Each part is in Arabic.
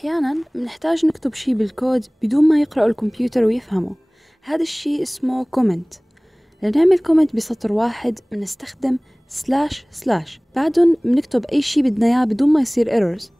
أحيانا بنحتاج نكتب شي بالكود بدون ما يقرأ الكمبيوتر ويفهمه هذا الشي اسمه comment لنعمل comment بسطر واحد بنستخدم slash slash بعدهم بنكتب أي شي بدنا إياه بدون ما يصير errors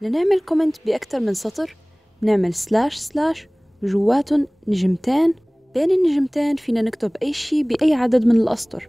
لنعمل comment بأكتر من سطر بنعمل slash slash وجواتهم نجمتين. بين النجمتين فينا نكتب أي شي بأي عدد من الأسطر.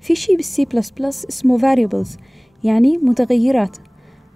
في شي بال C plus plus اسمه variables يعني متغيرات.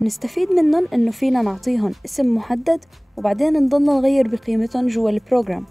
نستفيد منهم إنه فينا نعطيهم اسم محدد وبعدين نضلنا نغير بقيمتهم جوا ال program.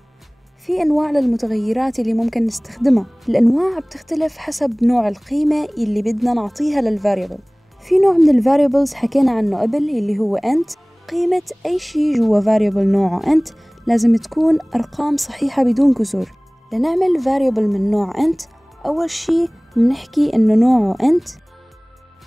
في أنواع للمتغيرات اللي ممكن نستخدمها. الأنواع بتختلف حسب نوع القيمة اللي بدنا نعطيها لل variable في نوع من ال variables حكينا عنه قبل اللي هو int قيمة أي شي جوا variable نوعه int لازم تكون أرقام صحيحة بدون كسور. لنعمل variable من نوع int أول شي بنحكي إنه نوعه int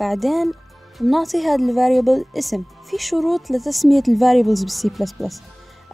بعدين بنعطي هذا ال variable اسم. في شروط لتسمية ال variables بال C plus plus.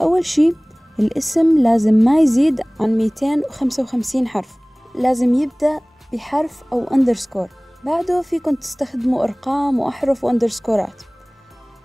أول شي الاسم لازم ما يزيد عن 255 حرف. لازم يبدأ بحرف أو underscore بعده فيكن تستخدموا أرقام وأحرف وأندرسكورات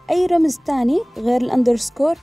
أي رمز تاني غير ال underscore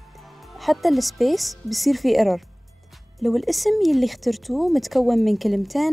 حتى ال space بصير في error لو الاسم يلي اخترتوه متكون من كلمتين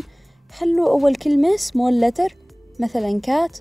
خلوا أول كلمة small letter مثلا cat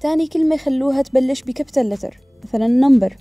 تاني كلمة خلوها تبلش ب capital letter مثلا number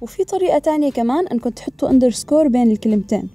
وفي طريقة تانية كمان أنكم تحطوا underscore بين الكلمتين.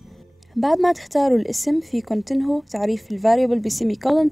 بعد ما تختاروا الاسم فيكن تنهوا تعريف ال variable ب semicolon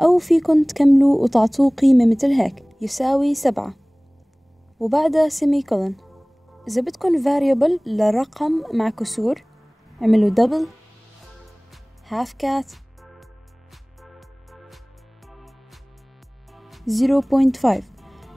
أو فيكن تكملوا وتعطوه قيمة مثل هيك يساوي سبعة. وبعدها semicolon إذا بدكن variable لرقم مع كسور اعملوا double half cat. 0.5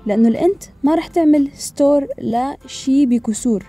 لأنه ال int ما رح تعمل store لشي بكسور.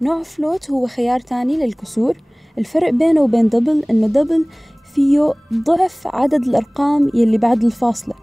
نوع float هو خيار تاني للكسور. الفرق بينه وبين double إنه double فيه ضعف عدد الأرقام يلي بعد الفاصلة.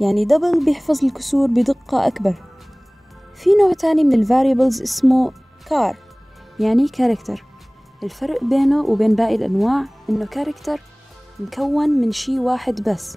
يعني double بيحفظ الكسور بدقة أكبر. في نوع تاني من ال variables اسمه char يعني character الفرق بينه وبين باقي الأنواع إنه character مكون من شي واحد بس.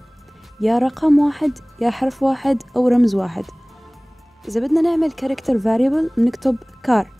يا رقم واحد يا حرف واحد أو رمز واحد. إذا بدنا نعمل character variable بنكتب char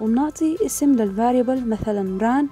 وبنعطي اسم لل variable مثلا ran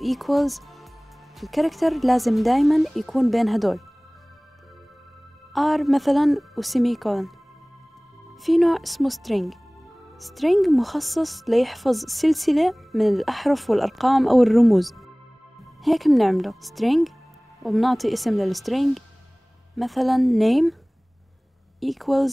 equals ال character لازم دايما يكون بين هدول. R مثلا و semicolon في نوع اسمه string. string مخصص ليحفظ سلسلة من الأحرف والأرقام أو الرموز. هيك بنعمله. string وبنعطي اسم لل string مثلا name equals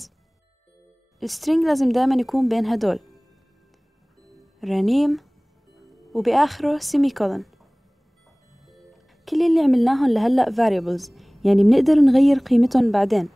ال string لازم دايما يكون بين هدول. رنيم وبآخره semicolon. كل اللي عملناهم لهلأ variables يعني بنقدر نغير قيمتهم بعدين.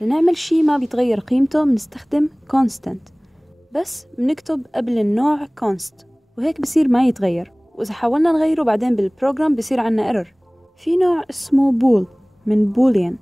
لنعمل شي ما بيتغير قيمته بنستخدم constant. بس بنكتب قبل النوع const وهيك بصير ما يتغير. وإذا حاولنا نغيره بعدين بالبروجرام بصير عنا error. في نوع اسمه bool. من بوليان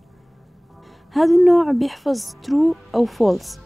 هذا النوع بيحفظ true أو false.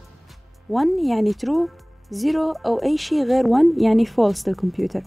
1 يعني true 0 أو أي شيء غير 1 يعني false للكمبيوتر.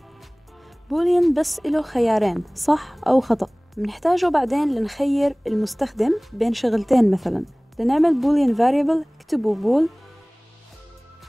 boolean بس له خيارين صح أو خطأ. بنحتاجه بعدين لنخير المستخدم بين شغلتين مثلا. لنعمل boolean variable اكتبوا bool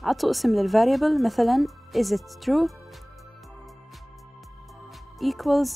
عطوا اسم لل variable مثلا is it true equals.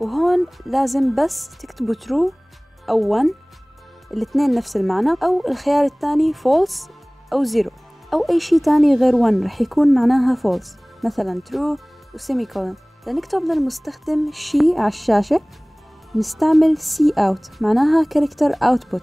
وهون لازم بس تكتبوا true. أو 1 الاثنين نفس المعنى أو الخيار الثاني false أو 0 أو أي شيء تاني غير 1 رح يكون معناها false. مثلا true وسيمي كولن لنكتب للمستخدم شيء على الشاشة. نستعمل out معناها character output.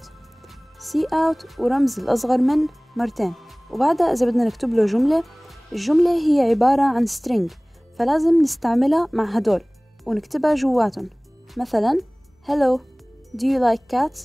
Out ورمز الأصغر من مرتين. وبعدها إذا بدنا نكتب له جملة الجملة هي عبارة عن string فلازم نستعملها مع هدول ونكتبها جواتهم. مثلا hello. Do you like cats?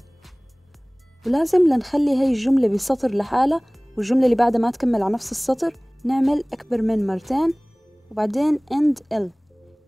ولازم لنخلي هاي الجملة بسطر لحالها والجملة اللي بعدها ما تكمل على نفس السطر. نعمل أكبر من مرتين وبعدين end l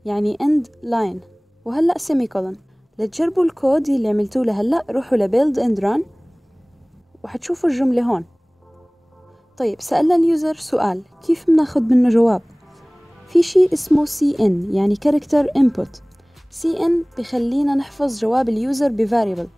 يعني end line. وهلأ semicolon. لتجربوا الكود اللي عملتوه لهلأ روحوا ل build and run وحتشوفوا الجملة هون. طيب سألنا ال user سؤال كيف بناخد منه جواب؟ في شيء اسمه cin يعني character input. Cin بخلينا نحفظ جواب ال user ب variable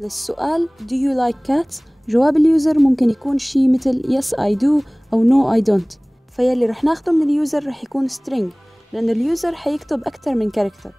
للسؤال do you like cats? جواب ال user ممكن يكون شي مثل yes I do أو no I don't. فيلي رح ناخده من ال user رح يكون string لأن ال user حيكتب أكتر من character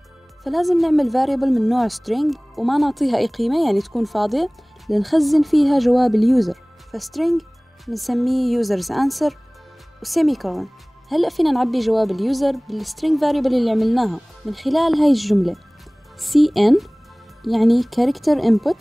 فلازم نعمل variable من نوع string وما نعطيها أي قيمة يعني تكون فاضية لنخزن فيها جواب ال user. ف string بنسميه users answer و semicolon هلأ فينا نعبي جواب ال user بال string variable اللي عملناها من خلال هاي الجملة. Cin يعني character input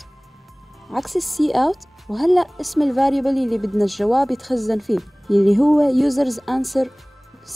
عكس ال cout وهلأ اسم ال variable اللي بدنا الجواب يتخزن فيه اللي هو users answer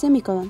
semicolon.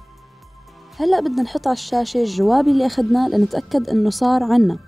هلأ بدنا نحط على الشاشة الجواب اللي أخدناه لنتأكد إنه صار عنا.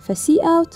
ف cout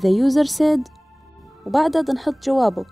the user said وبعدها بدنا نحط جوابه.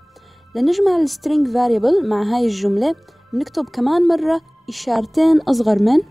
لنجمع ال string variable مع هاي الجملة بنكتب كمان مرة إشارتين أصغر من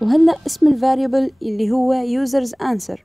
وهلأ اسم ال variable اللي هو users answer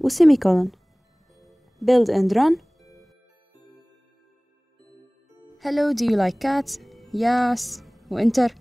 و semicolon build and run. Hello do you like cats? Yes. و enter.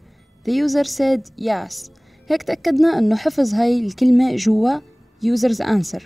The user said yes. هيك تأكدنا إنه حفظ هاي الكلمة جوا users answer.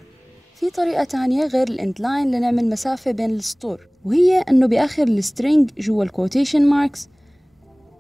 في طريقة تانية غير ال end line لنعمل مسافة بين السطور وهي أنه بآخر ال string جوا ال quotation marks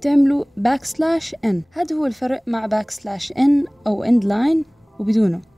تعملوا backslash n هذا هو الفرق مع backslash n أو end line وبدونه.